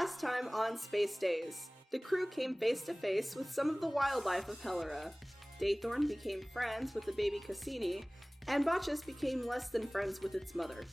Last time on Space Days, the crew came face to face with some of the wildlife of Helera. Daythorn became friends with the baby Cassini, and Botchus became less than friends with its mother.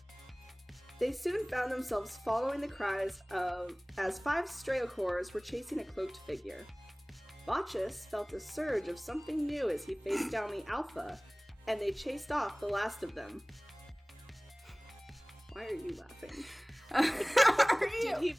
They soon found themselves following the cries of as five Straocores were chasing a cloaked figure. Botchus felt a surge of something new as he faced down the Alpha, and they chased off the last of them. Why are you laughing? Did he, did he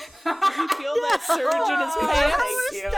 feel that surge in his Thank pants? you.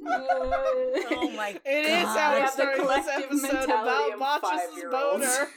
oh my god. It is how We we're have the starting this collective episode mentality about of Botchus' five-year-olds. boner.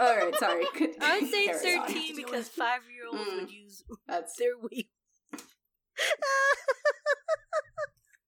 All right, sorry. Could, I would say carry on. 13 because five year olds Mm. would use That's their weave.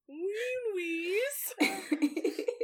Ween wheeze.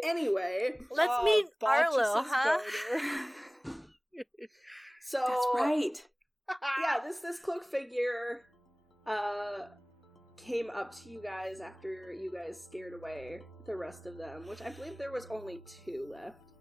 Anyway, Let's Oh, meet Botchus' Arlo, huh? So That's right. yeah, this this cloak figure uh came up to you guys after you guys scared away the rest of them, which I believe there was only two left.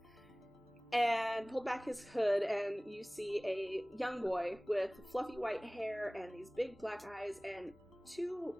And pulled back his hood and you see a young boy with fluffy white hair and these big black eyes and two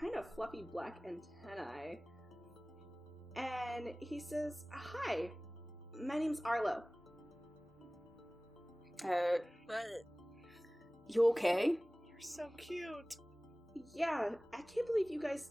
kind of fluffy black antennae. And he says, "Hi. My name's Arlo." Uh, But you okay? You're so cute. Yeah, I can't believe you guys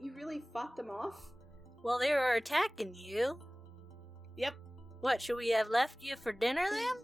you really fought them off. well, they were attacking you. Yep. What should we have left you for dinner then?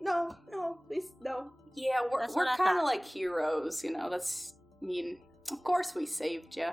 No, no, please, no. Yeah, we're That's we're what I kind of thought. like heroes, you know. That's I mean, of course we saved you.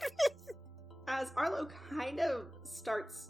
As Arlo kind of starts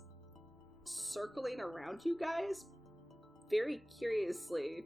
circling around you guys, very curiously,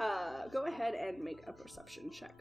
uh, go ahead and make a perception check.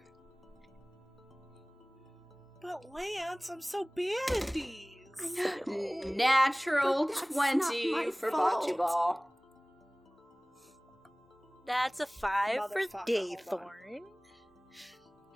But Lance, I'm so bad at these. Natural But that's not twenty for fault. bocce ball. That's a five for Motherfucker, hold.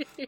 Daythorn.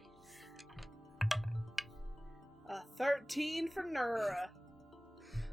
A 13 for Nora.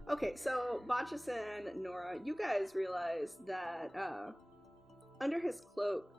Okay, so Botchus and Nora, you guys realize that uh, under his cloak,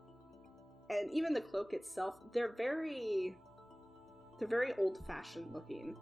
and even the cloak itself, they're very, they're very old-fashioned looking.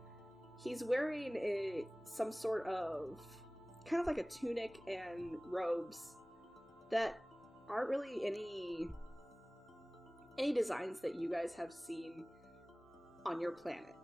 He's wearing a some sort of kind of like a tunic and robes that aren't really any any designs that you guys have seen on your planet.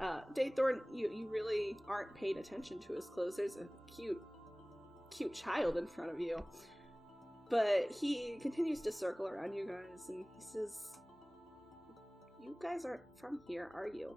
Uh, Daythorn, you, you really aren't paying attention to his clothes. There's a cute, cute child in front of you. But he continues to circle around you guys and he says, You guys aren't from here, are you?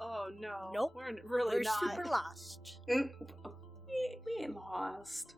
Oh no. Nope. We're really not. We're not. super lost. Mm, We, we ain't lost.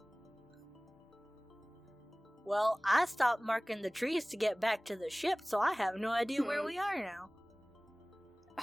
Well, I stopped marking the trees to get back to the ship, so I have no idea where Hmm. we are now.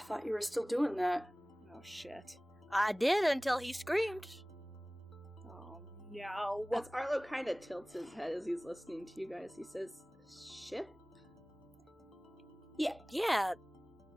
I thought you were still doing that. Oh shit. I did until he screamed. Oh no. As Arlo kind of tilts his head as he's listening to you guys, he says, Ship? Yeah. Yeah,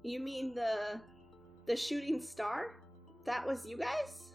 You mean the the shooting star? That was you guys?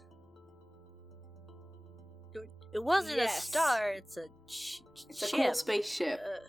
it wasn't Yes. a star, it's a sh- It's a cool spaceship. Uh,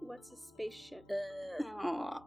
What's a spaceship? uh, Aw.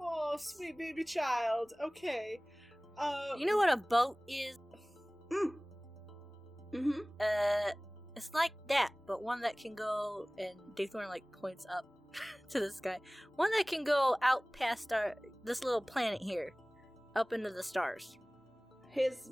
Oh, sweet baby child. Okay. Uh you know what a boat is? Mm. Mm-hmm. Uh, it's like that, but one that can go and Daythorn like points up to the sky. One that can go out past our this little planet here, up into the stars. his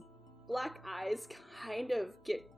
black eyes kind of get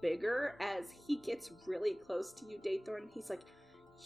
bigger as he gets really close to you, Daythorn. He's like,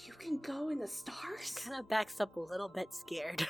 You can go in the stars? Kind of backs up a little bit scared.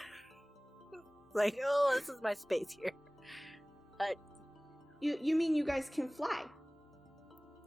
like, oh, this is my space here. You you mean you guys can fly?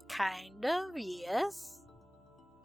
Kind of, yes.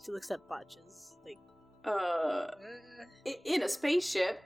She looks at botches. Like, Uh, uh, in a spaceship.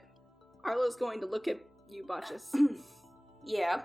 Arlo's going to look at you, botches. yeah.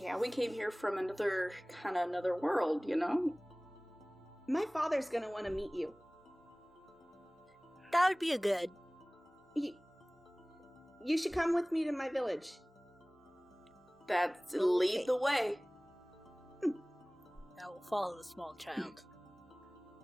Yeah, we came here from another kind of another world, you know. My father's gonna want to meet you. That would be a good. you. you should come with me to my village. That's lead the way. I will follow the small child.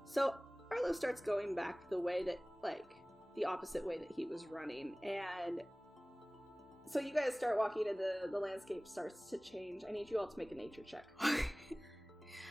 So Arlo starts going back the way that, like, the opposite way that he was running, and so you guys start walking, and the the landscape starts to change. I need you all to make a nature check.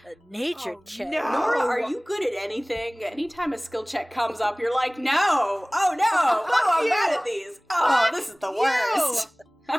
A nature Oh, check. no. Nora, are you good at anything? Anytime a skill check comes up, you're like, no! Oh no! Oh, I'm you. bad at these! Oh, Fuck this is the worst!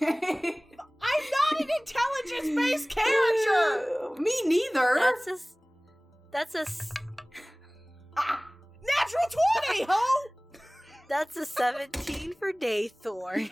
I'm not an intelligence-based character. Me neither. That's a. s- That's a. s- Ah. Natural twenty, ho! That's a 17 for Daythorn.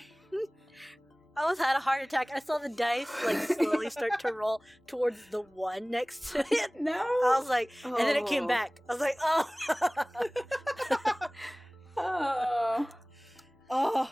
I almost had a heart attack. I saw the dice like slowly start to roll towards the one next to it. no. I was like, and then it came Oh. back. I was like, oh. Oh. Oh,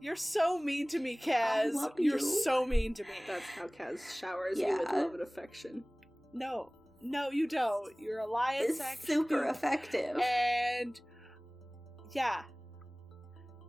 you're so mean to me, Kaz. love You're you. so mean to me. That's how Kaz showers you with love and affection. No, no, you don't. You're a lion It's super effective. And yeah.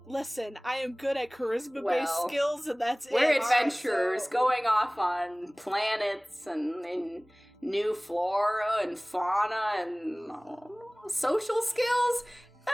Listen, I am good at charisma based Well, skills, and that's it. We're adventurers so- going off on planets and, and new flora and fauna and uh, social skills. Uh,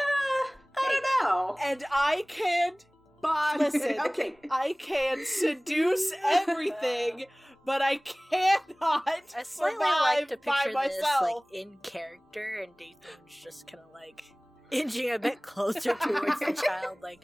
I don't know. And I can But Listen. okay. I can seduce everything, but I cannot I slightly survive like to by picture this myself. like in character, and Daythorn's just kind of like inching a bit closer towards the child. Like,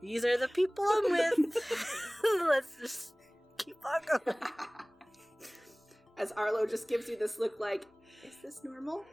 these are the people I'm with. Let's just keep on going. As Arlo just gives you this look like, is this normal?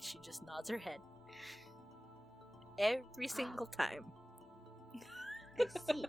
She just nods her head every single time. I see.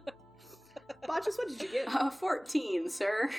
Botches, what did you get? Uh, 14, sir.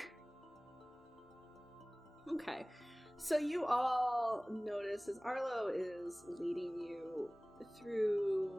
Okay. So you all notice as Arlo is leading you through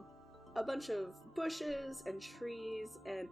a bunch of bushes and trees, and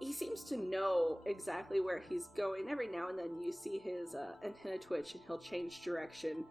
he seems to know exactly where he's going. Every now and then you see his uh, antenna twitch and he'll change direction.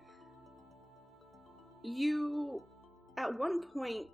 You, at one point,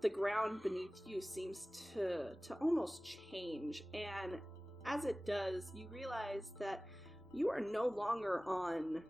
the ground beneath you seems to to almost change, and as it does, you realize that you are no longer on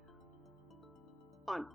on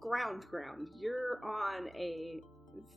ground ground you're on a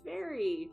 very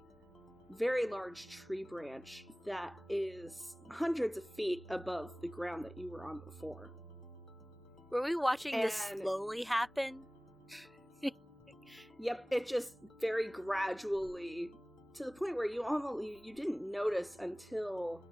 very large tree branch that is hundreds of feet above the ground that you were on before Were we watching this slowly happen? yep it just very gradually to the point where you almost you, you didn't notice until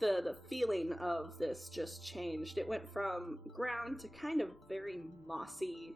the the feeling of this just changed it went from ground to kind of very mossy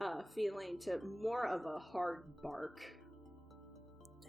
uh, feeling to more of a hard bark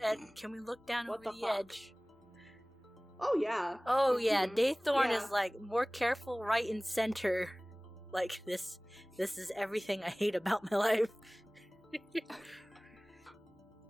Ed, can we look down What over the the, edge? oh yeah Oh yeah, Mhm. Daythorn Yeah. is like more careful right and center. Like this this is everything I hate about my life.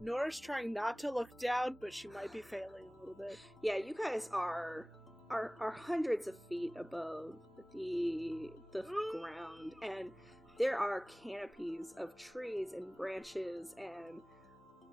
Nora's trying not to look down, but she might be failing little bit. yeah you guys are are are hundreds of feet above the the mm. ground and there are canopies of trees and branches and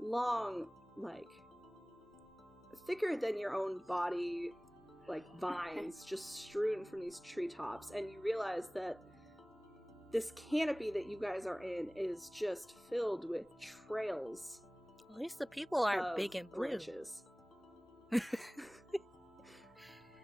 long like thicker than your own body like vines just strewn from these treetops and you realize that this canopy that you guys are in is just filled with trails At least the people aren't big and blue. branches.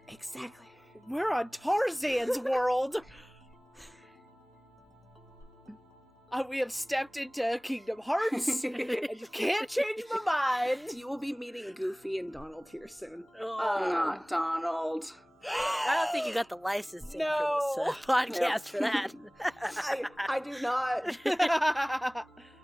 exactly. We're on Tarzan's world. Uh, we have stepped into Kingdom Hearts, and you can't change my mind. You will be meeting Goofy and Donald here soon. Oh, Uh, Not Donald. I don't think you got the licensing No. for this uh, podcast for that. I, I do not.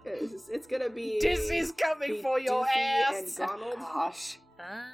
It's, it's gonna be Disney's coming be for your Doofy ass. And Donald. Gosh. Ah,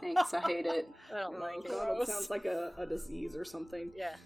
Thanks, I hate it. I don't Oh, like it. Donald Gross. sounds like a, a disease or something. Yeah.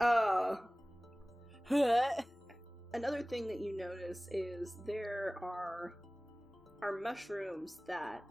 Uh, another thing that you notice is there are are mushrooms that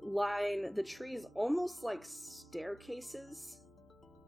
line the trees almost like staircases.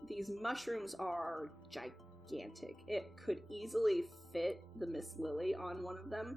These mushrooms are gigantic. It could easily fit the Miss Lily on one of them.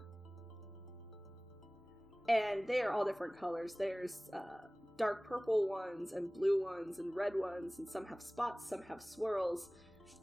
And they are all different colors. There's uh, dark purple ones, and blue ones, and red ones, and some have spots, some have swirls.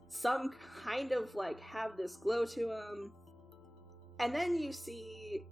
Some kind of like have this glow to them. And then you see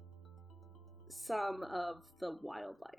some of the wildlife.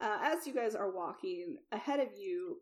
Uh, as you guys are walking, ahead of you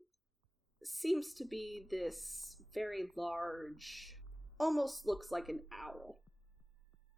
seems to be this very large, almost looks like an owl.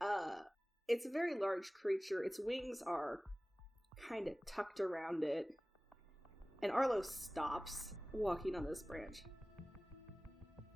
Uh, it's a very large creature. Its wings are kind of tucked around it. And Arlo stops walking on this branch.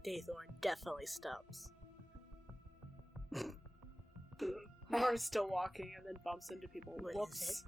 Daythorn definitely stops. Nora's still walking and then bumps into people. What is Whoops.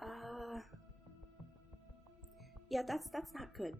Uh Yeah, that's that's not good.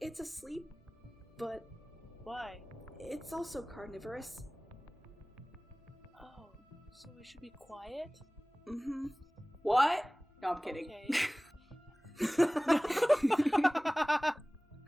It's asleep, but Why? it's also carnivorous. So we should be quiet? Mm-hmm. What? No, I'm kidding. Okay.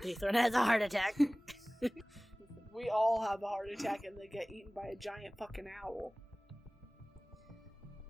Daythorn has a heart attack. we all have a heart attack and they get eaten by a giant fucking owl.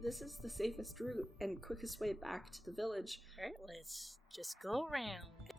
This is the safest route and quickest way back to the village. Alright, let's just go around.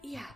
Yeah.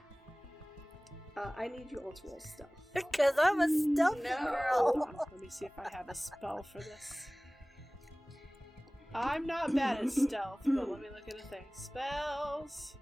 Uh, I need you all to roll stealth. Because I'm a stealthy No. Girl. on, let me see if I have a spell for this. I'm not bad at stealth, but let me look at the thing. Spells.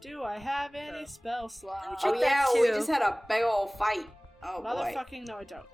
Do I have any Oh. spell slots? oh that yeah, we just had a big old fight. Oh boy. Motherfucking no, I don't.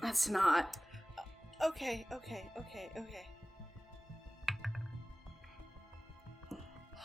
That's not. Okay, okay, okay, okay.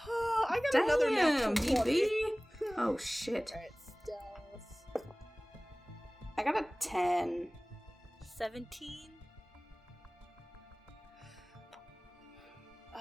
Oh, I got another Damn, natural 20. DB. Oh shit. Alright, stealth. I got a 10. 17. Oh,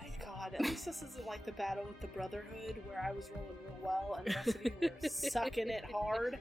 thank God. At least this isn't like the battle with the Brotherhood where I was rolling real well and the rest of you were sucking it hard.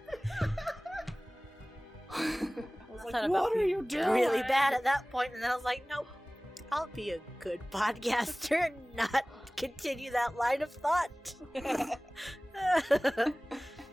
I was I like, what are you doing? Really bad at that point, and then I was like, nope. I'll be a good podcaster and not continue that line of thought.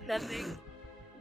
Nothing.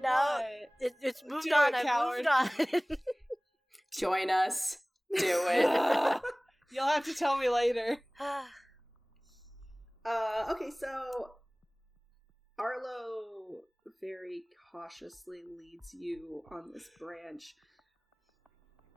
No, What? It, it's moved Do on. it, I moved on. Join us. Do it. You'll have to tell me later. Uh, okay, so Arlo very cautiously leads you on this branch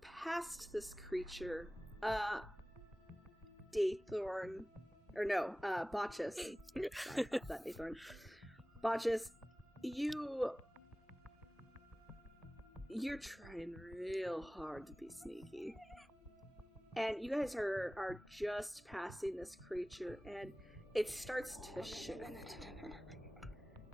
past this creature. Uh, Daythorn, or no, uh, Botchus. Sorry about that, Daythorn. Botchus, you. You're trying real hard to be sneaky. And you guys are are just passing this creature, and it starts to shift.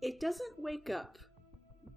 It doesn't wake up,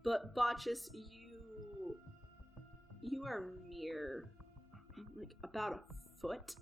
but Botchus, you you are mere like about a foot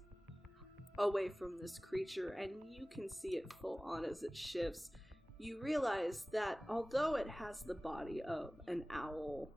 away from this creature, and you can see it full on as it shifts. You realize that although it has the body of an owl,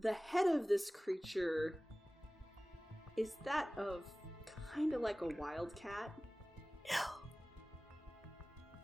the head of this creature is that of kind of like a wildcat. No.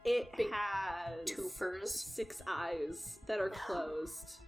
It Big has Twofers. six eyes that are closed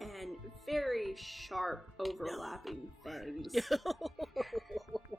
and very sharp overlapping fangs.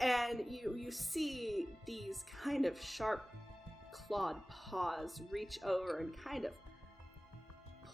and you you see these kind of sharp clawed paws reach over and kind of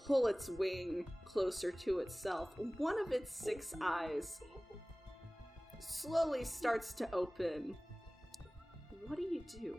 pull its wing closer to itself. One of its six eyes slowly starts to open. What do you do?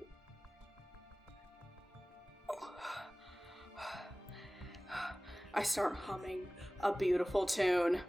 I start humming a beautiful tune.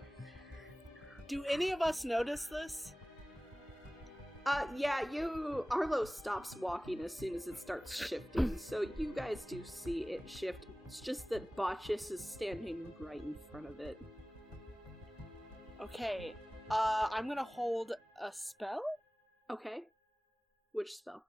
Do any of us notice this? Uh, yeah, you. Arlo stops walking as soon as it starts shifting, so you guys do see it shift. It's just that Botchus is standing right in front of it. Okay, uh, I'm gonna hold a spell. Okay. Which spell?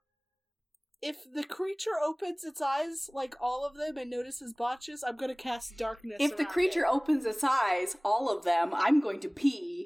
If the creature opens its eyes, like all of them, and notices botches, I'm gonna cast darkness. If the creature it. opens its eyes, all of them, I'm going to pee.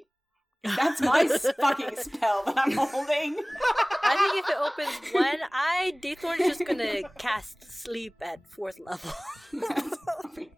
That's my fucking spell that I'm holding. I think if it opens one eye, Daythorn's just gonna cast sleep at fourth level.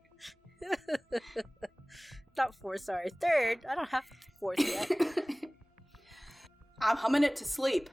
Not four, sorry. Third. I don't have fourth yet. I'm humming it to sleep.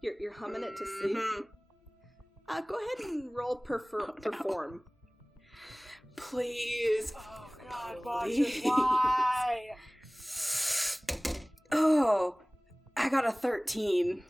You're, you're humming it to sleep. Mhm. Uh, go ahead and roll prefer- Oh, no. perform. Please. Oh God, Please. Botches, why? Oh, I got a 13.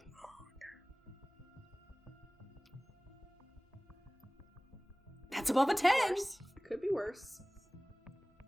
That's above a 10. Worse. Could be worse.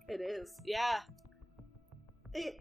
It is. Yeah. It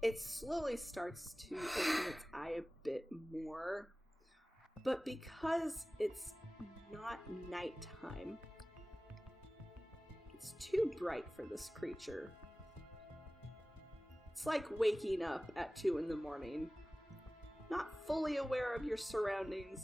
it slowly starts to open its eye a bit more. But because it's not nighttime, it's too bright for this creature. It's like waking up at 2 in the morning, not fully aware of your surroundings.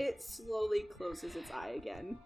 It slowly closes its eye again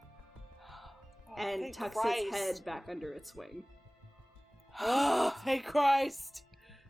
Oh, and thank tucks Christ. its head back under its wing. Oh, thank Christ.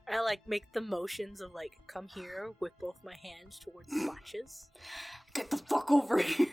I like make the motions of like come here with both my hands towards the botches. Get the fuck over here.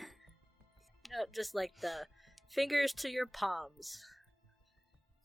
No, just like the fingers to your palms.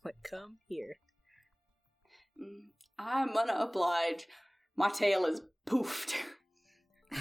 Like come here. Mm, I'm gonna oblige. My tail is poofed.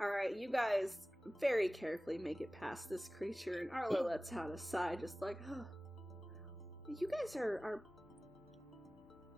Alright, you guys very carefully make it past this creature, and Arlo lets out a sigh, just like, oh, you guys are, are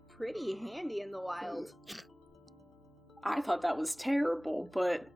pretty handy in the wild. I thought that was terrible, but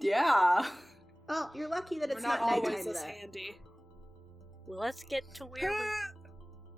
yeah. Well, you're lucky that it's We're not, not, always nighttime this then. handy. Well, let's get to where we.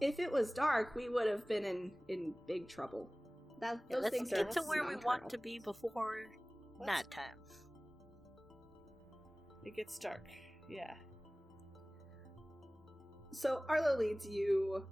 If it was dark, we would have been in, in big trouble. That, Yeah, those let's things get are to where we want to be before Let's- nighttime. It gets dark. Yeah. So Arlo leads you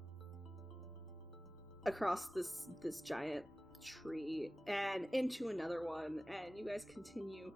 across this this giant tree and into another one, and you guys continue.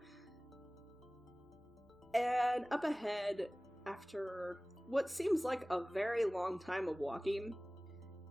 And up ahead, after what seems like a very long time of walking,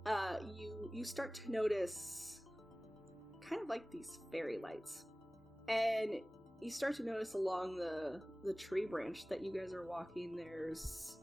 uh, you you start to notice kind of like these fairy lights, and you start to notice along the the tree branch that you guys are walking. There's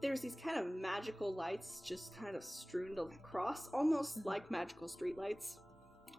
there's these kind of magical lights just kind of strewn across, almost like magical streetlights.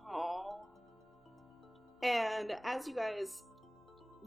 Oh. And as you guys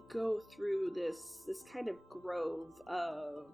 go through this this kind of grove of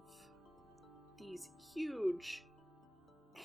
these huge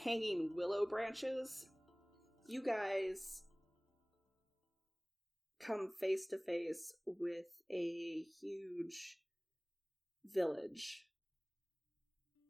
hanging willow branches, you guys come face to face with a huge village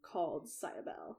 called Sayabel.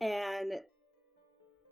And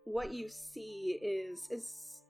what you see is is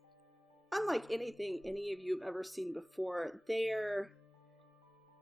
unlike anything any of you have ever seen before. They're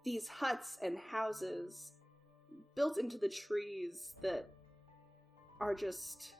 these huts and houses built into the trees that are just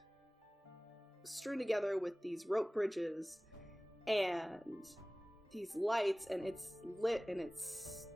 strewn together with these rope bridges and these lights and it's lit and it's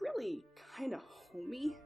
really kind of homey.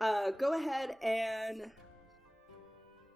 Uh, go ahead and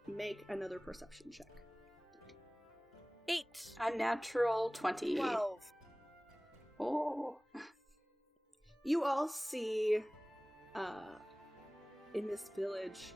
make another perception check. Eight. A natural 20. Twelve. Oh. You all see, uh, in this village,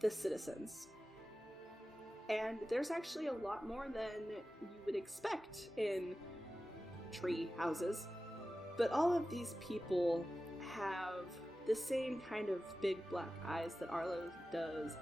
the citizens. And there's actually a lot more than you would expect in tree houses. But all of these people have the same kind of big black eyes that Arlo does.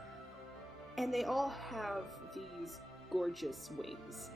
And they all have these gorgeous wings.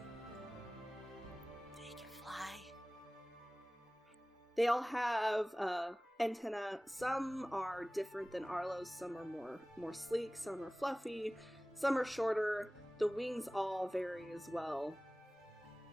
They all have uh, antenna. Some are different than Arlo's. Some are more more sleek. Some are fluffy. Some are shorter. The wings all vary as well,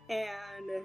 and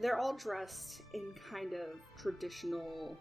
they're all dressed in kind of traditional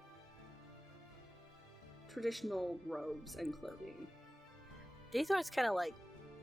traditional robes and clothing. Daythorn's kind of like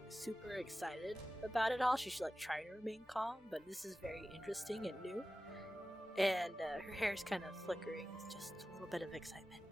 super excited about it all. She's like trying to remain calm, but this is very interesting and new. And uh, her hair's kind of flickering. It's just a little bit of excitement.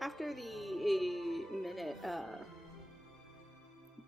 After the a minute, uh,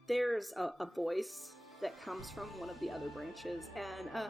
there's a, a voice that comes from one of the other branches, and uh,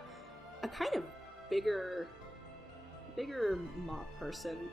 a kind of bigger, bigger moth person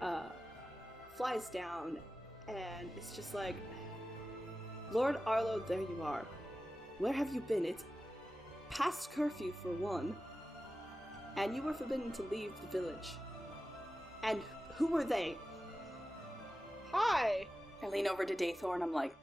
uh, flies down, and it's just like, Lord Arlo, there you are. Where have you been? It's past curfew for one, and you were forbidden to leave the village. And who were they? Hi. I lean over to Daythorn. I'm like,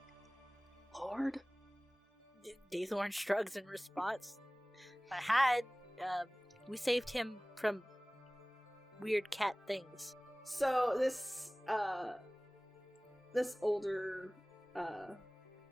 Lord. D- Daythorn shrugs in response. I had. Uh, we saved him from weird cat things. So this uh this older uh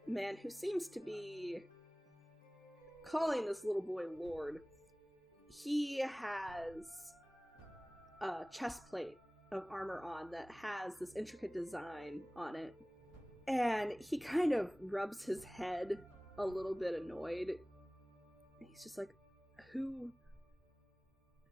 man who seems to be calling this little boy lord he has a chest plate of armor on that has this intricate design on it. And he kind of rubs his head a little bit annoyed. He's just like who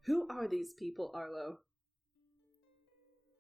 who are these people arlo?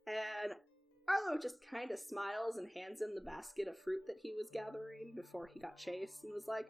And Arlo just kind of smiles and hands him the basket of fruit that he was gathering before he got chased and was like,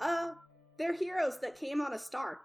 uh, they're heroes that came on a star.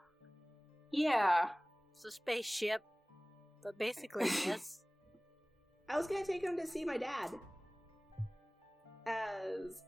Yeah. It's a spaceship, but basically, yes. I was gonna take him to see my dad. As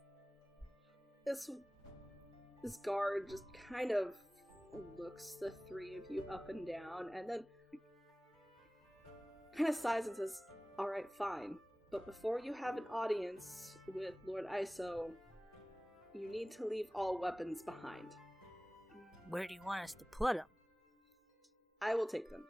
this this guard just kind of looks the three of you up and down and then kind of sighs and says, Alright, fine. But before you have an audience with Lord Iso, you need to leave all weapons behind. Where do you want us to put them? I will take them.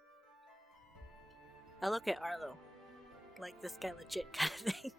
I look at Arlo. Like this guy legit kind of thing.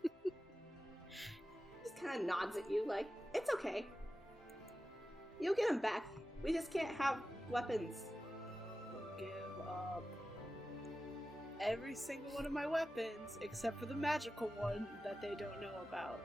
Just kind of nods at you, like, it's okay. You'll get them back. We just can't have weapons. Give up every single one of my weapons except for the magical one that they don't know about.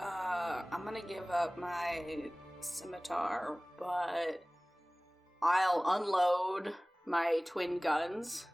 Uh, I'm gonna give up my scimitar, but I'll unload my twin guns.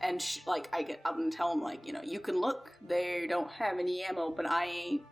And sh- like I get, up and tell them like, you know, you can look. They don't have any ammo, but I ain't,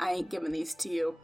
I ain't giving these to you.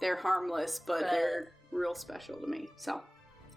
They're harmless, but Uh. they're real special to me. So,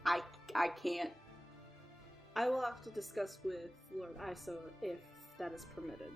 I, I can't. I will have to discuss with Lord Iso if that is permitted.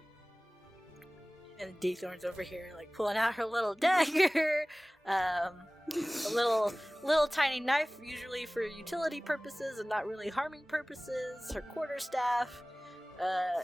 And Daythorn's over here, like pulling out her little dagger, um, a little little tiny knife, usually for utility purposes and not really harming purposes. Her quarterstaff. Uh,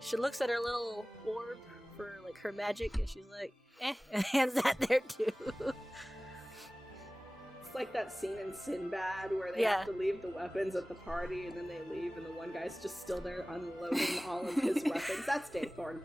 she looks at her little orb for like her magic, and she's like, "Eh," and hands that there too. It's like that scene in Sinbad where they Yeah. have to leave the weapons at the party and then they leave and the one guy's just still there unloading all of his weapons. That's Daythorn.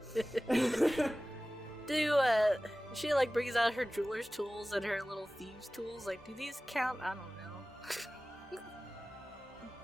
Do uh, she like brings out her jeweler's tools and her little thieves' tools? Like, do these count? I don't know.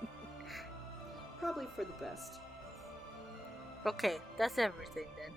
Probably for the best. okay, that's everything then.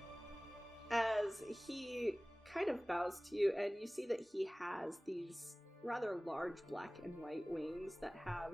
As he kind of bows to you, and you see that he has these rather large black and white wings that have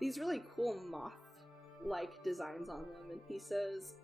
these really cool moth like designs on them, and he says,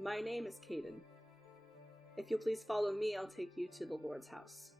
My name is Caden. If you'll please follow me, I'll take you to the Lord's house.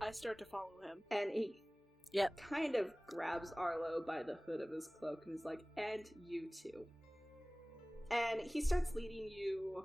I start to follow him. And he Yep. kind of grabs Arlo by the hood of his cloak and is like, and you too. And he starts leading you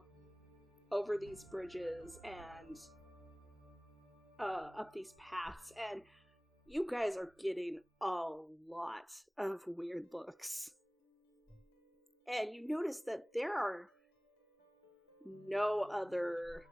over these bridges and uh, up these paths, and you guys are getting a lot of weird looks. And you notice that there are no other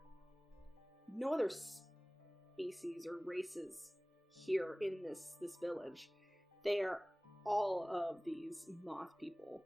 no other species or races here in this this village. They are all of these moth people.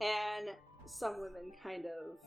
And some women kind of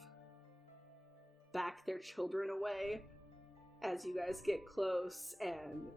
back their children away as you guys get close and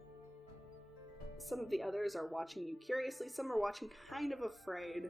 some of the others are watching you curiously, some are watching kind of afraid.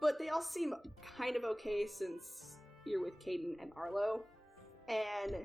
But they all seem kind of okay since you're with Caden and Arlo. And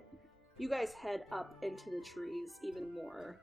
you guys head up into the trees even more,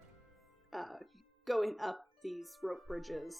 uh, going up these rope bridges.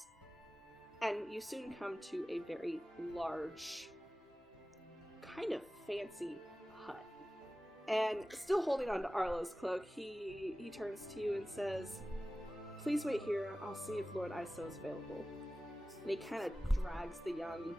And you soon come to a very large, kind of fancy hut. And still holding on to Arlo's cloak, he he turns to you and says, "Please wait here. I'll see if Lord Iso is available." And he kind of drags the young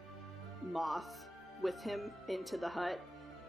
moth with him into the hut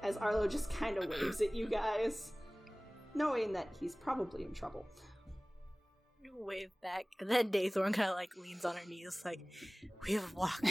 as Arlo just kind of waves at you guys, knowing that he's probably in trouble. Wave back, and then Daythorn kind of like leans on her knees, like, "We have walked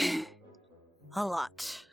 a lot."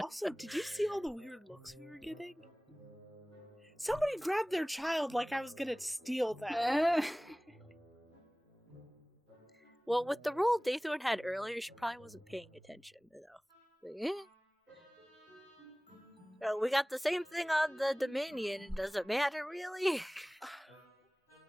Also, did you see all the weird looks we were getting? Somebody grabbed their child like I was gonna steal them. Well, with the role Daythorn had earlier, she probably wasn't paying attention enough. Like, eh. Uh, we got the same thing on the Dominion. It Does it matter really?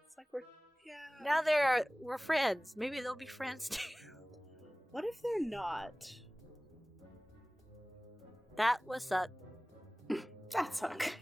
It's like we're yeah. now they're we're friends. Maybe they'll be friends too. what if they're not? That was a that suck.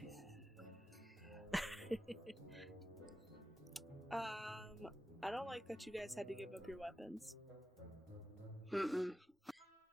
Um, I don't like that you guys had to give up your weapons. Mm-mm.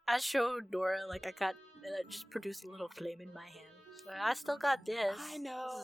I showed Dora like I got uh, just produced a little flame in my hand. But I still got this. I know.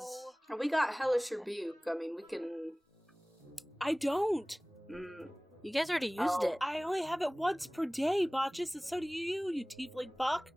We got hellish rebuke. I mean, we can. I don't. Mm, You guys already used Oh. it. I only have it once per day, Botches, and so do you, you tiefling buck.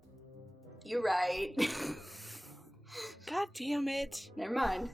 you're right. God damn it. Never mind.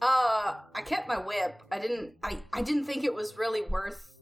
Uh, I kept my whip. I didn't. I I didn't think it was really worth.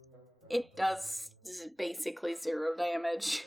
It does basically zero damage.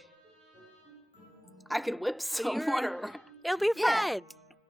I could whip someone around. It'll be Yeah. fine.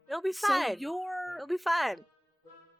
It'll be fine. So you're It'll be fine.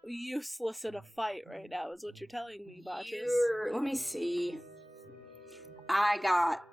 useless in a fight right now, is what you're telling me, Botches. Let me see. I got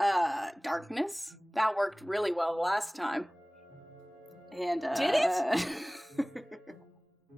uh darkness. That worked really well last time. And uh Did it?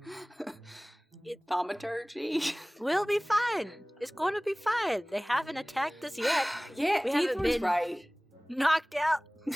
Thaumaturgy. We'll be fine. It's going to be fine. They haven't attacked us yet. yeah, We haven't been- right. Knocked out.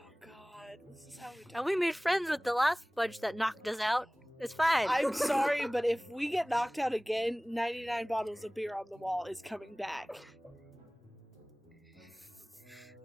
Oh god, this is how we do And we made friends with the last bunch that knocked us out. It's fine. I'm sorry, but if we get knocked out again, 99 bottles of beer on the wall is coming back.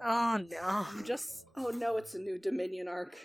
Oh no. I'm just Oh no, it's a new Dominion arc.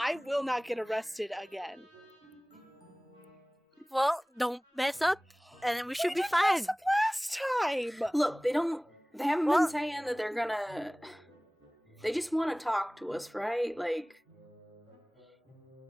I will not get arrested again. Well, don't mess up, and then we should We be did fine. mess up last time. Look, they don't. They haven't Well- been saying that they're gonna. They just want to talk to us, right? Like,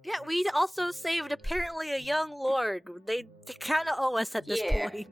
Yeah, we also saved apparently a young lord. They, they kind of owe us at this Yeah. point.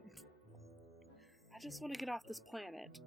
I just want to get off this planet.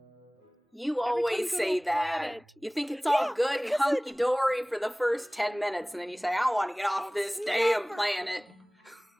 You time always say that. planet- You think it's all Yeah, good and hunky dory for the first ten minutes, and then you say, "I want to get off this It's damn never- planet."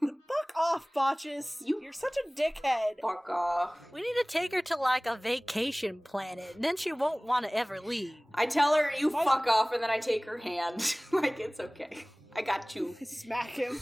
Fuck off, Botches. You- You're such a dickhead. Fuck off. We need to take her to like a vacation planet, and then she won't want to ever leave. I tell her you Why- fuck off, and then I take her hand. like it's okay. I got you. Smack him.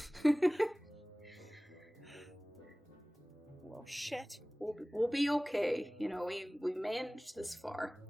Shit. we'll, be, we'll be okay. You know, we we managed this far.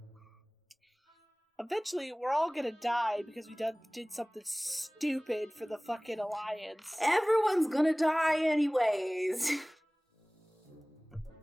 Eventually, we're all gonna die because we done, did something stupid for the fucking alliance. Everyone's gonna die anyways.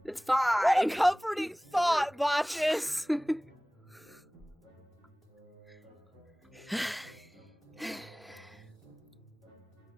It's fine. What a fine. comforting thought, Botches.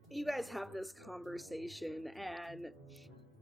you guys have this conversation and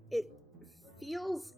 it feels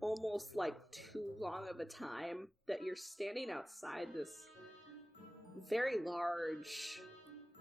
almost like too long of a time that you're standing outside this very large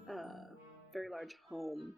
uh very large home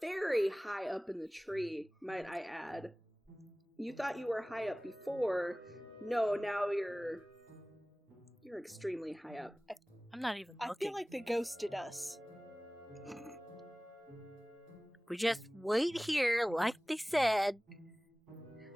very high up in the tree might i add you thought you were high up before no now you're you're extremely high up I'm not even looking. I looking. feel like they ghosted us. we just wait here, like they said.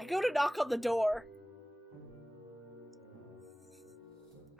I go to knock on the door.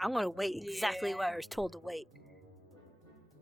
I'm gonna wait exactly Yeah. where I was told to wait.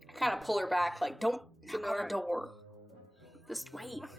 I kind of pull her back, like, don't knock on the door. Just wait.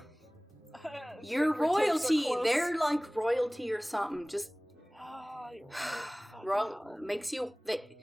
Uh, You're royalty. They're like royalty or something. Just ro- makes you. They,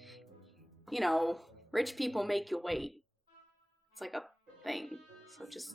you know, rich people make you wait. It's like a thing. So just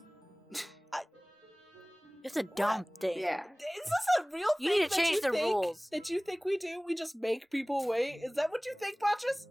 It's a dumb thing. Yeah. Is this a real You thing You need to change the rules. That you think we do? We just make people wait? Is that what you think, Botches?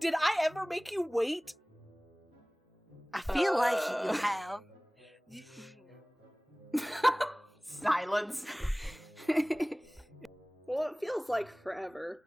Did I ever make you wait? I feel like Uh. you have. Silence. Well, it feels like forever.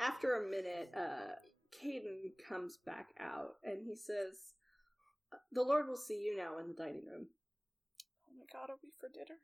After a minute, uh, Caden comes back out and he says, "The Lord will see you now in the dining room." Oh my god, are we for dinner?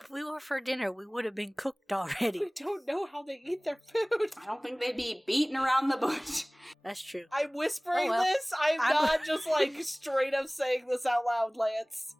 If we were for dinner, we would have been cooked already. We don't know how they eat their food. I don't think they'd be beating around the bush. That's true. I'm whispering Oh, well. this. I'm, I'm- not just like straight up saying this out loud, Lance.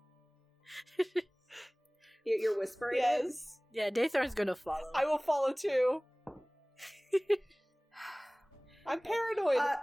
You- You're whispering. it? Yes. Yeah, Daythorn's gonna follow. I will follow too. I'm paranoid. Uh,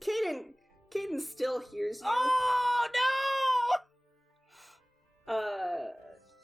Caden, Caden still hears you. oh no! Uh,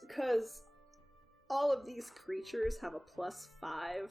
because all of these creatures have a plus five.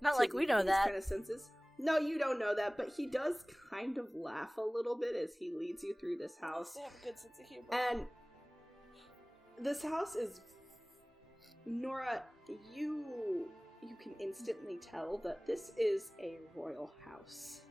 Not like we know these that. kind of senses. No, you don't know that, but he does kind of laugh a little bit as he leads you through this house. They have a good sense of humor. And this house is Nora, you you can instantly tell that this is a royal house.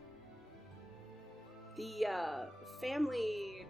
The uh, family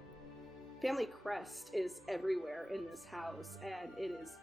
family crest is everywhere in this house, and it is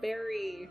very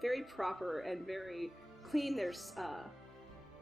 very proper and very clean. There's uh,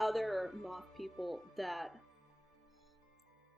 other moth people that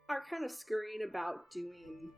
are kind of scurrying about doing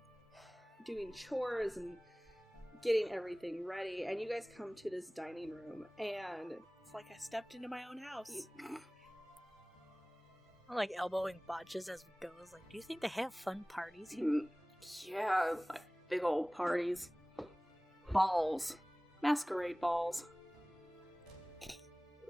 doing chores and getting everything ready and you guys come to this dining room and It's like I stepped into my own house. I'm like elbowing botches as we go. I was like, do you think they have fun parties here? Mm, yeah, like big old parties. Balls. Masquerade balls.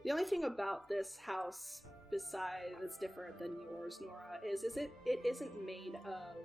the only thing about this house besides that's different than yours nora is is it it isn't made of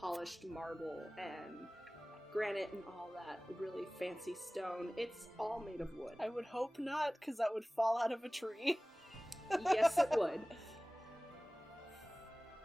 polished marble and granite and all that really fancy stone it's all made of wood I would hope not, because that would fall out of a tree. yes it would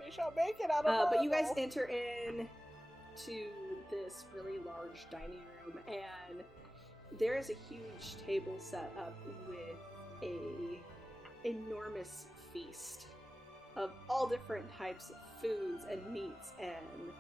We shall make it out of Uh, but you guys enter in to this really large dining room, and there is a huge table set up with a enormous feast of all different types of foods and meats and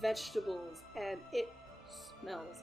vegetables, and it smells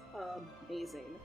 amazing.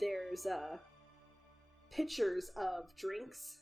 There's uh, pitchers of drinks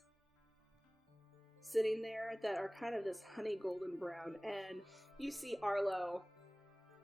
sitting there that are kind of this honey golden brown and you see arlo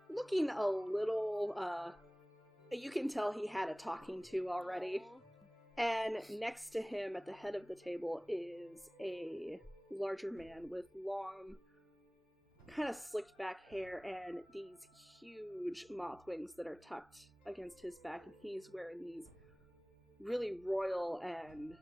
looking a little uh you can tell he had a talking to already. And next to him at the head of the table is a larger man with long kind of slicked back hair and these huge moth wings that are tucked against his back and he's wearing these really royal and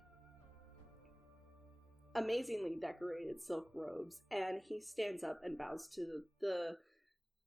amazingly decorated silk robes and he stands up and bows to the, the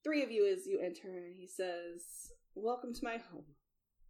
three of you as you enter and he says welcome to my home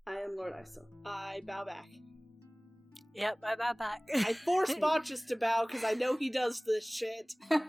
i am lord iso I bow back. Yep, I bow back. I force Botches to bow because I know he does this shit. Or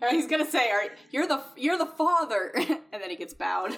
he's gonna say, "All right, you're the you're the father," and then he gets bowed.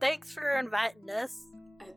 Thanks for inviting us.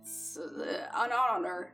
Uh, an honor.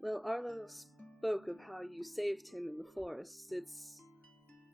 well arlo spoke of how you saved him in the forest it's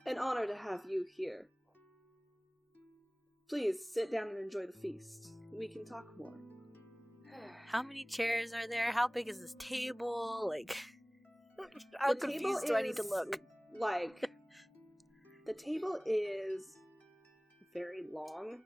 an honor to have you here please sit down and enjoy the feast we can talk more How many chairs are there? How big is this table? Like, how The confused do I need to look? Like, the table is very long,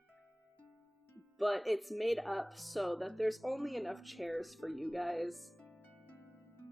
but it's made up so that there's only enough chairs for you guys,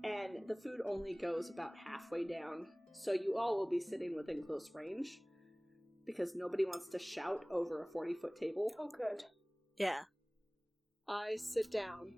and the food only goes about halfway down, so you all will be sitting within close range because nobody wants to shout over a 40 foot table. oh, good. Yeah. I sit down.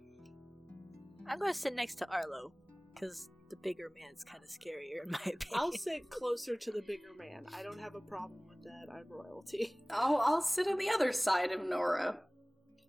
I'm gonna sit next to Arlo, because the bigger man's kind of scarier in my opinion. I'll sit closer to the bigger man. I don't have a problem with that. I'm royalty. I'll I'll sit on the other side of Nora,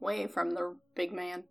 away from the big man.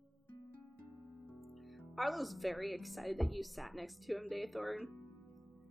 Arlo's very excited that you sat next to him, Daythorn.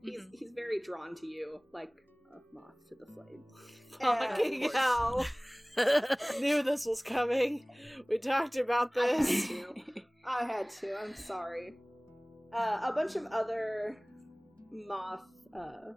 He's Mhm. he's very drawn to you, like a moth to the flame. Fucking hell. Knew this was coming. We talked about I had this. to. I had to. I'm sorry. Uh, a bunch of other moth, uh,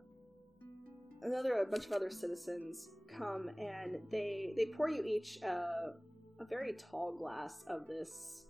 another a bunch of other citizens come and they they pour you each uh, a very tall glass of this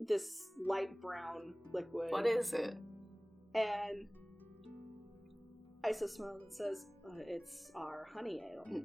this light brown liquid. What is it? And Isa smiles and says, uh, "It's our honey ale."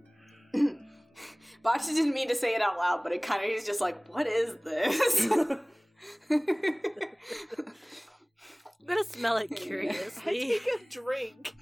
Botcha didn't mean to say it out loud, but it kind of is just like, what is this? I'm gonna smell it I curiously. take a drink.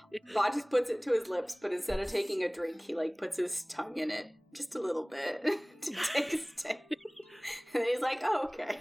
Bot just puts it to his lips, but instead of taking a drink, he like puts his tongue in it just a little bit to taste it. and he's like, "Oh, okay."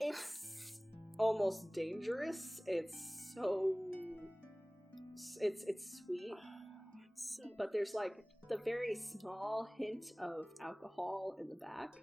it's almost dangerous. It's so it's it's sweet, So but there's like the very small hint of alcohol in the back.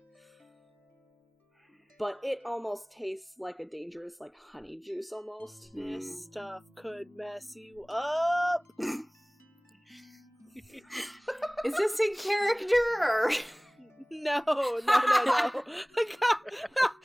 But it almost tastes like a dangerous like honey juice almost. this stuff could mess you up. Is this in character? Or... No, no, no, no.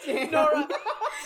Damn. Nora,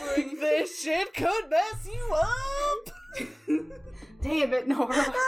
drink this shit could mess you up. Damn it, Nora.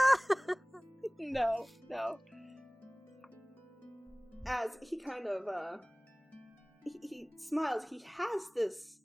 No, no. As he kind of uh he, he smiles, he has this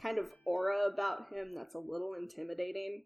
kind of aura about him that's a little intimidating.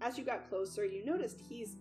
As you got closer, you noticed he's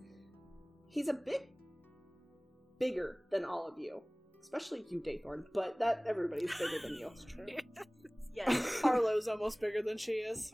he's a bit bigger than all of you. Especially you, Daythorn, but that everybody's bigger than you. yes, Arlo's almost bigger than she is.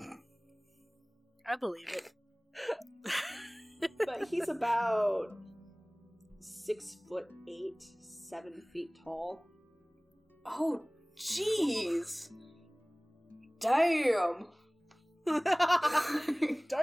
I believe it. but he's about six foot eight, seven feet tall. Oh, jeez. Damn. Damn!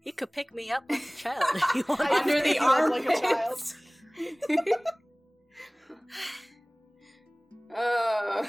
He could pick me up like a child if he wanted. Under the pick arm like a child. uh,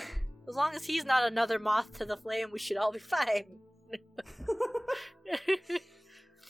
As long as he's not another moth to the flame, we should all be fine.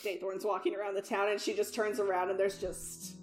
Daythorn's walking around the town and she just turns around and there's just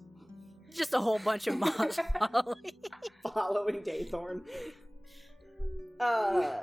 Just a whole bunch of moths following. following Daythorn. Uh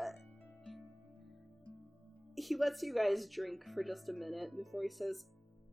he lets you guys drink for just a minute before he says,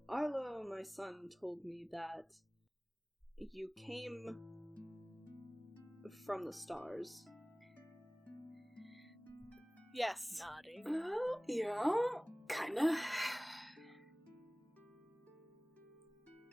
Arlo, my son, told me that you came from the stars. Yes. Nodding. uh, yeah, kinda.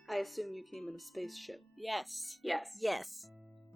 I assume you came in a spaceship. Yes. Yes. Yes.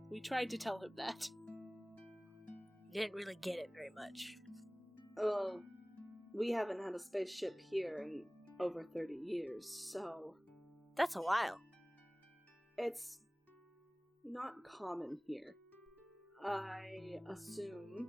We tried to tell him that. Didn't really get it very much. Oh, we haven't had a spaceship here in over 30 years, so That's a while. it's not common here. I assume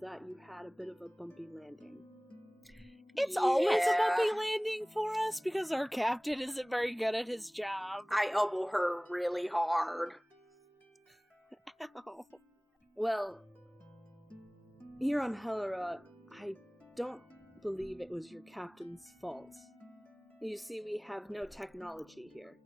that you had a bit of a bumpy landing. It's always a Yeah. bumpy landing for us because our captain isn't very good at his job. I elbow her really hard. Ow. Well, here on Helera, I don't believe it was your captain's fault. You see, we have no technology here.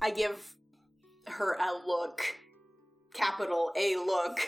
I give her a look. Capital A look.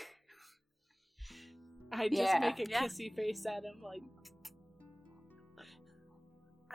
I just Yeah. make a Yeah. kissy face at him, like,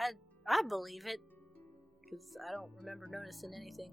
I I believe it because I don't remember noticing anything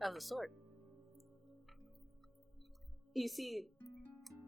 of the sort. You see,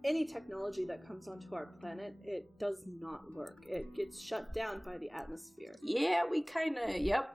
any technology that comes onto our planet, it does not work. It gets shut down by the atmosphere. Yeah, we kinda, yep.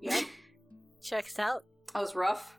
Yep. Checks out. that was rough.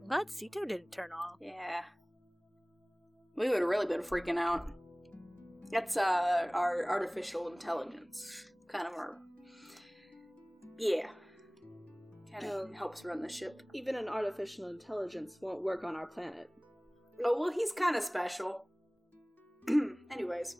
I'm glad Sito didn't turn off. Yeah. We would have really been freaking out. That's uh our artificial intelligence. Kind of our Yeah. Kind of Um, helps run the ship. Even an artificial intelligence won't work on our planet. Oh well he's kinda special. Anyways.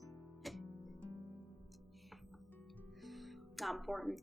Not important.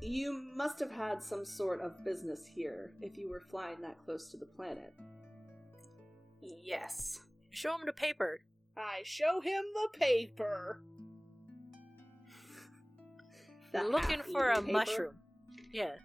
You must have had some sort of business here if you were flying that close to the planet. Yes. Show him the paper. I show him the paper. That Looking for a paper. mushroom. Yeah.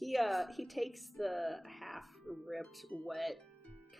He uh he takes the half ripped, wet,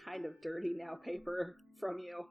kind of dirty now paper from you.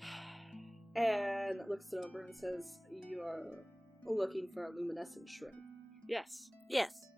And looks it over and says, You are looking for a luminescent shrimp. Yes. Yes.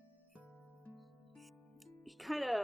He kinda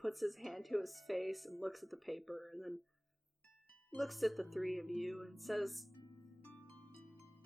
puts his hand to his face and looks at the paper and then looks at the three of you and says,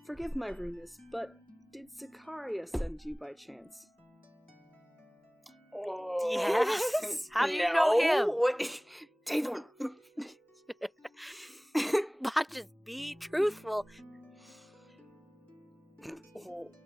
Forgive my rudeness, but did Zakaria send you by chance? Yes. How do you know him? What? Taylor. But just be truthful.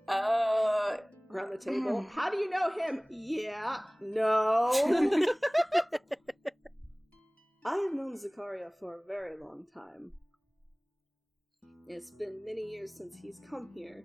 uh, Around the table. Mm. How do you know him? Yeah, no. I have known Zakaria for a very long time. It's been many years since he's come here.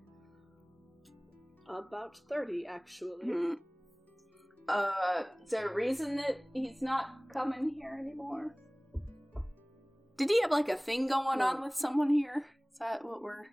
About 30, actually. hmm. uh, is there a reason that he's not coming here anymore? Did he have like a thing going on with someone here? Is that what we're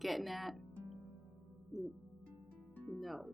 getting at? No.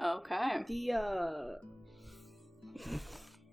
Okay, The, uh.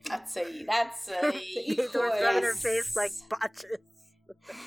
that's a that's a The Thor's Ecoy. her face like botches.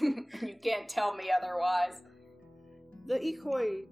you can't tell me otherwise. The Ekoi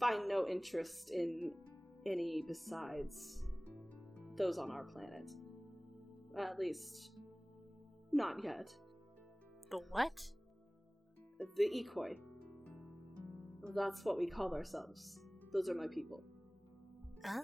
find no interest in any besides those on our planet. At least, not yet. The what? The Ekoi. That's what we call ourselves. Those are my people. Ah,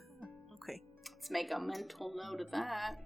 okay. Let's make a mental note of that.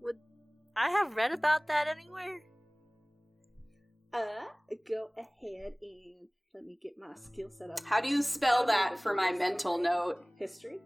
Would I have read about that anywhere? Uh, go ahead and let me get my skill set up. How do you spell that for my mental note? History?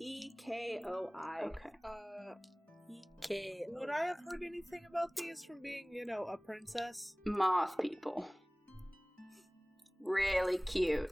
E K O I. Okay. Uh, Okay. would I have heard anything about these from being, you know, a princess? Moth people. Really cute.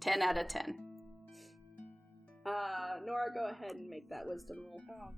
10 out of 10. Uh, Nora, go ahead and make that wisdom roll. Um,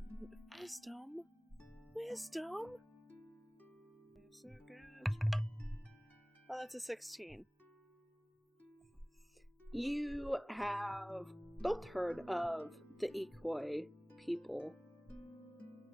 wisdom? Wisdom? Wait a second. Oh, that's a 16. You have both heard of the Ekoi people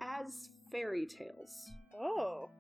as fairy tales. Oh.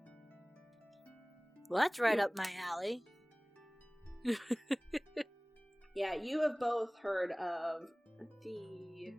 Well, that's right up my alley. Yeah, you have both heard of the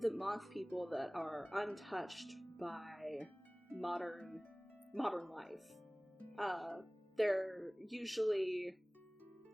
the moth people that are untouched by modern modern life. Uh, they're usually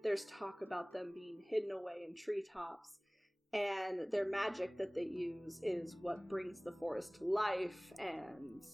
there's talk about them being hidden away in treetops, and their magic that they use is what brings the forest to life. And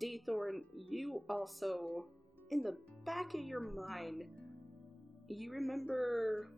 Daythorn, you also, in the back of your mind, you remember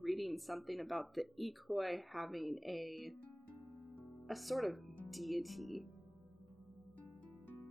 reading something about the Ekoi having a a sort of deity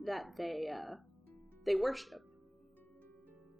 that they uh they worship.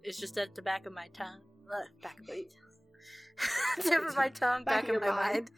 It's just at the back of my tongue. Uh, back of my tongue. Tip of my tongue, Back back, of my mind. mind.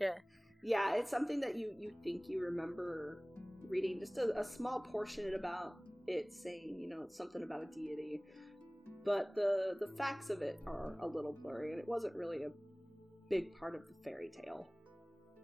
Yeah. Yeah, it's something that you you think you remember reading just a, a small portion about it saying, you know, something about a deity. But the the facts of it are a little blurry and it wasn't really a big part of the fairy tale.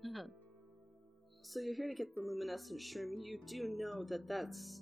Mhm. So you're here to get the luminescent shroom. You do know that that's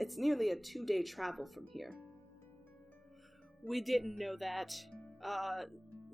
it's nearly a 2-day travel from here. We didn't know that. Uh,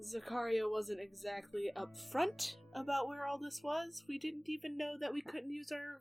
Zakaria wasn't exactly upfront about where all this was. We didn't even know that we couldn't use our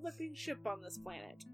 flipping ship on this planet.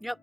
Yep.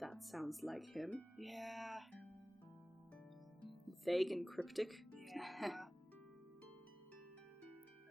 That sounds like him. Yeah, Vague and cryptic. yeah,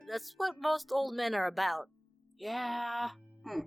That's what most old men are about. yeah. Hmm.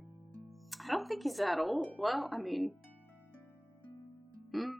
I don't think he's that old. Well, I mean. hmm.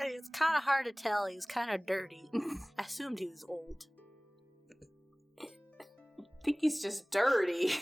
It's kind of hard to tell. He's kind of dirty. I assumed he was old. I think he's just dirty.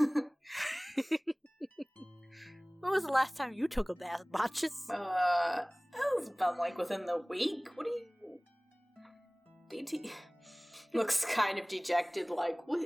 when was the last time you took a bath, Botches? uh, that was about like within the week. What do you. DT looks kind of dejected, like, what?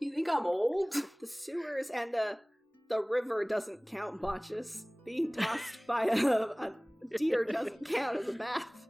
You think I'm old? The sewers and the the river doesn't count botches. Being tossed by a, a deer doesn't count as a bath.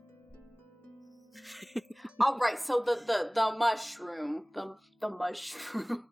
All right, so the the the mushroom, the the mushroom.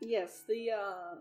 Yes, the uh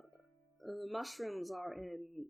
Uh, the mushrooms are in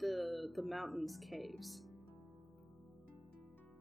the the mountains caves.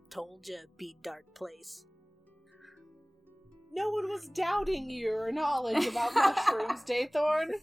Told you, be dark place. No one was doubting your knowledge about mushrooms, Daythorn.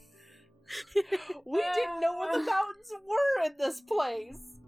We didn't know where the mountains were in this place.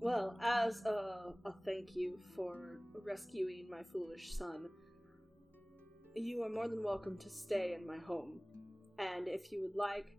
Well, as a, a thank you for rescuing my foolish son, you are more than welcome to stay in my home. And if you would like,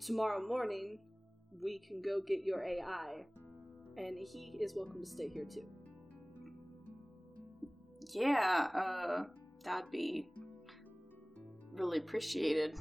tomorrow morning we can go get your AI, and he is welcome to stay here too. Yeah, uh, that'd be really appreciated.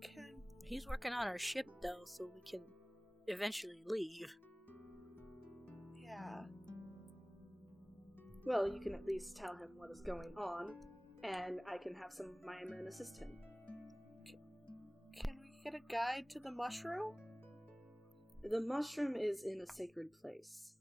Can He's working on our ship, though, so we can eventually leave. yeah. Well, you can at least tell him what is going on, and I can have some of my men assist him. Get a guide to the mushroom? The mushroom is in a sacred place.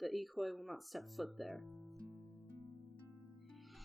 The Ekoi will not step foot there.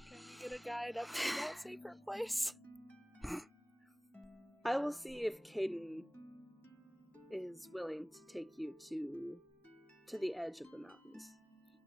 Can we get a guide up to that sacred place? I will see if Caden is willing to take you to to the edge of the mountains.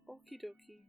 Okie dokie.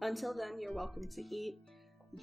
Until then, you're welcome to eat,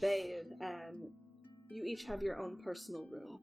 bathe, and you each have your own personal room.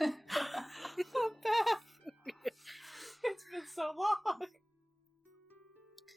A bath. a bath. it's been so long.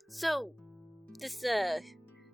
So, this uh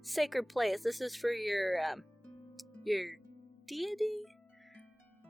sacred place. This is for your um your deity.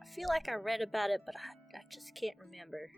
I feel like I read about it, but I, I just can't remember.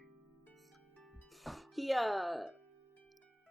He uh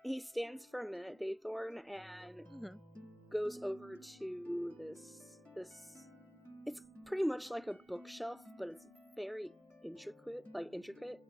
he stands for a minute, Daythorn, and Mhm. Goes over to this this it's pretty much like a bookshelf, but it's very intricate, like intricate.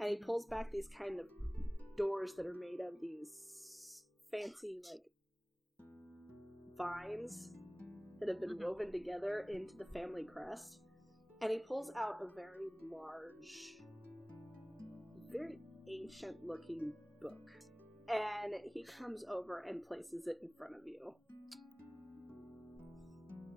And he pulls back these kind of doors that are made of these fancy like vines that have been Mhm. woven together into the family crest. And he pulls out a very large, very ancient looking book. And he comes over and places it in front of you.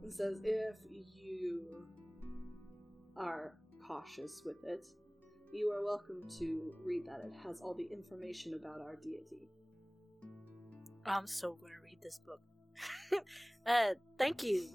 It says, if you are cautious with it, you are welcome to read that. It has all the information about our deity. I'm so gonna read this book. uh, thank you.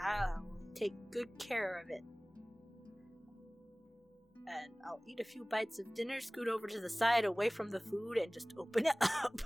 I'll take good care of it. And I'll eat a few bites of dinner, scoot over to the side away from the food, and just open it up.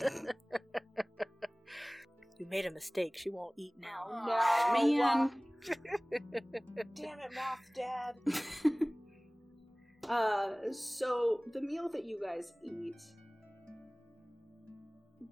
you made a mistake. She won't eat now. Aw, No. man. Damn it, Moth Dad. Uh, so the meal that you guys eat,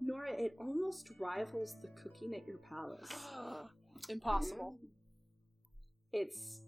Nora, it almost rivals the cooking at your palace. Impossible. It's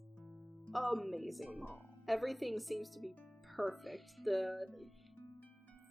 amazing. Everything seems to be perfect. The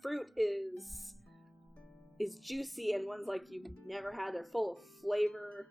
fruit is is juicy and ones like you've never had. They're full of flavor.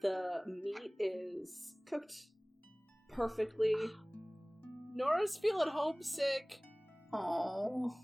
The meat is cooked perfectly. Nora's feeling homesick. Oh.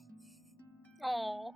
Oh.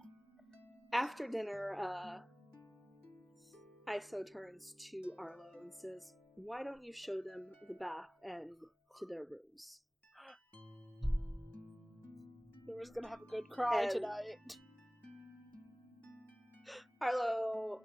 After dinner, uh, Iso turns to Arlo and says, Why don't you show them the bath and to their rooms? Nora's gonna have a good cry And- tonight. Arlo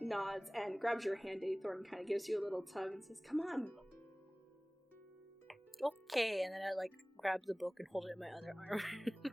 nods and grabs your hand, Daythorn, kind of gives you a little tug and says, Come on. Okay, and then I like grab the book and hold it in my other arm.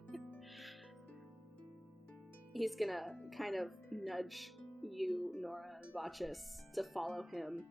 He's gonna kind of nudge you, Nora, and Botches to follow him.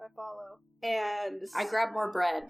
I follow. And I grab more bread.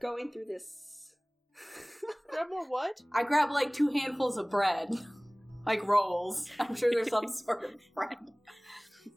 going through this. Grab more what? I grab like two handfuls of bread. like rolls. I'm sure there's some sort of bread.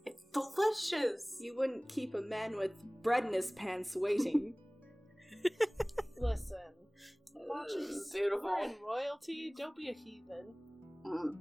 It's delicious. You wouldn't keep a man with bread in his pants waiting. Listen, Ugh, Botches. beautiful. we're in royalty. Don't be a heathen. Mm.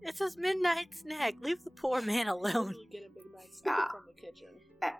It's his midnight snack. Leave the poor man alone. Get a big night snack Ah. from the kitchen. Uh,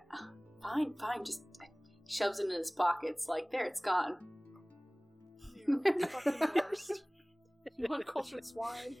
fine, fine. Just shoves it in his pockets. Like there, it's gone. You're the fucking worst. You uncultured swine.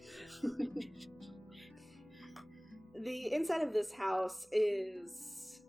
the inside of this house is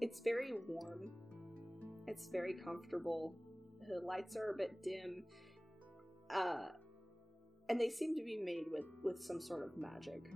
it's very warm it's very comfortable the lights are a bit dim uh and they seem to be made with with some sort of magic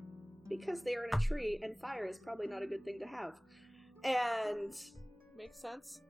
because they are in a tree and fire is probably not a good thing to have and Makes sense.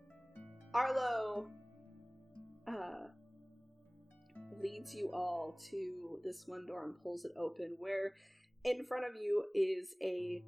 Arlo uh, leads you all to this one door and pulls it open, where in front of you is a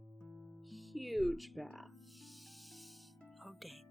huge bath. Oh dang.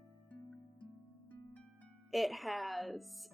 It has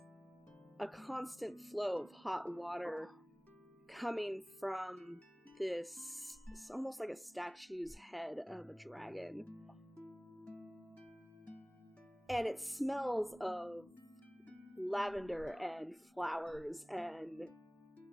a constant flow of hot water coming from this, it's almost like a statue's head of a dragon. And it smells of lavender and flowers and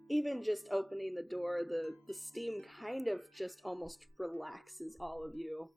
even just opening the door the the steam kind of just almost relaxes all of you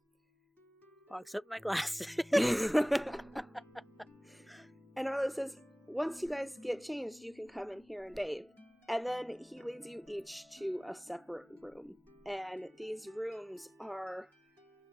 Box up my glasses. and Arlo says, once you guys get changed, you can come in here and bathe. And then he leads you each to a separate room. And these rooms are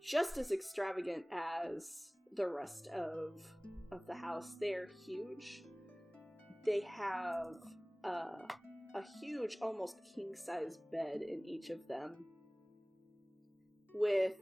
just as extravagant as the rest of of the house. They're huge. They have uh, a huge, almost king size bed in each of them, with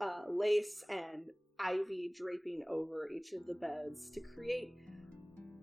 uh, lace and ivy draping over each of the beds to create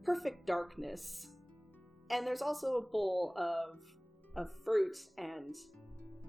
perfect darkness. And there's also a bowl of of fruit and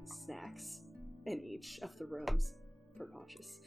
snacks in each of the rooms for Pontius.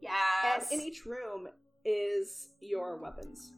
Yes. And in each room is your weapons.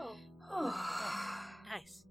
Oh, nice.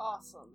awesome.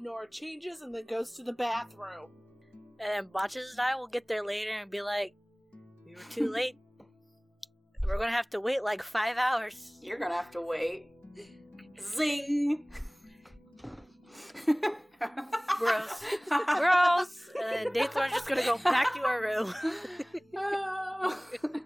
Nora changes and then goes to the bathroom. And then Botches and I will get there later and be like, we were too late. We're gonna have to wait like five hours. You're gonna have to wait. Zing. Gross. Gross! And then Daythorn's just gonna go back to our room.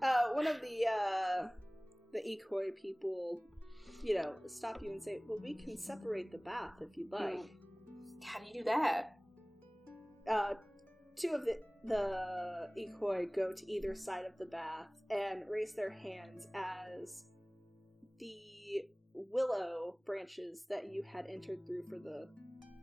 Uh, one of the uh, the Ekoi people, you know, stop you and say, "Well, we can separate the bath if you'd like." How do you do that? uh, two of the the Ekoi go to either side of the bath and raise their hands as the willow branches that you had entered through for the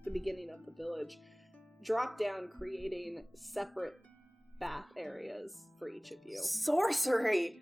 the beginning of the village drop down, creating separate bath areas for each of you. Sorcery.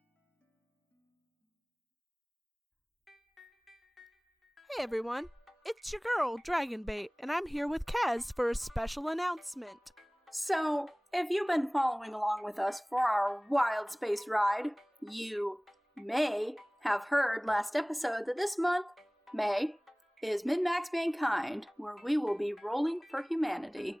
Hey everyone, it's your girl, Dragonbait, and I'm here with Kaz for a special announcement. So, if you've been following along with us for our wild space ride, you may have heard last episode that this month, May, is Min Max Mankind, where we will be rolling for humanity.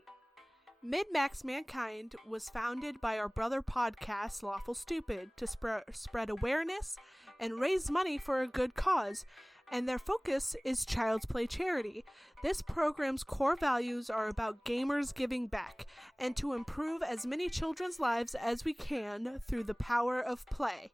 Mid Max Mankind was founded by our brother podcast, Lawful Stupid, to spre- spread awareness and raise money for a good cause, and their focus is Child's Play Charity. This program's core values are about gamers giving back and to improve as many children's lives as we can through the power of play.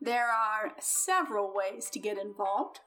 There are several ways to get involved.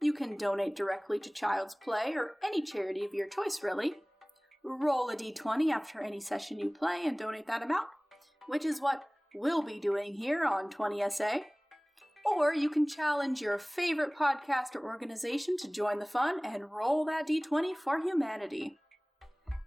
You can donate directly to Child's Play or any charity of your choice, really. Roll a d20 after any session you play and donate that amount, which is what we'll be doing here on 20SA. Or you can challenge your favorite podcast or organization to join the fun and roll that d20 for humanity.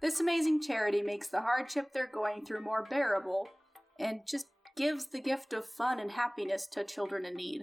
This amazing charity makes the hardship they're going through more bearable and just gives the gift of fun and happiness to children in need.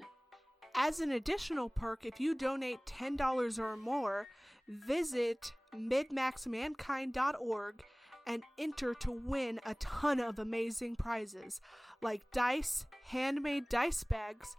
As an additional perk, if you donate $10 or more, visit midmaxmankind.org and enter to win a ton of amazing prizes like dice, handmade dice bags,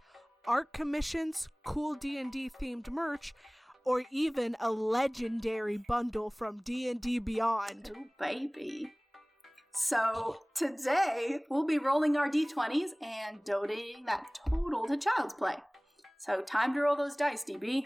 art commissions, cool D&D themed merch, or even a legendary bundle from D&D Beyond. Oh, baby. So today we'll be rolling our d20s and donating that total to Child's Play. So time to roll those dice, DB.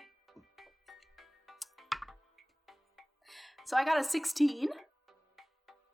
So I got a 16.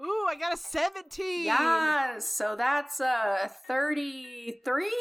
Ooh, I got a 17. Yes, so that's a 33.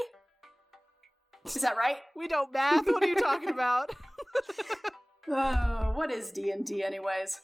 Is that right? We don't math. What are you talking about? Oh, what is D&D anyways?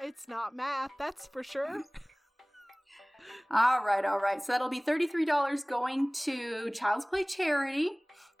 it's not math, that's for sure. All right, all right. So that'll be $33 going to Child's Play Charity.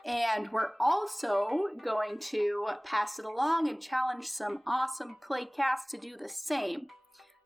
And we're also going to pass it along and challenge some awesome playcasts to do the same.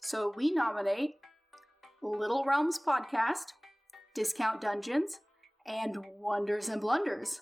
So we nominate Little Realms Podcast, Discount Dungeons, and Wonders and Blunders.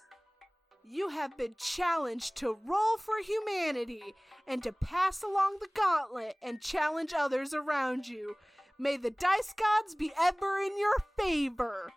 You have been challenged to roll for humanity and to pass along the gauntlet and challenge others around you. May the dice gods be ever in your favor.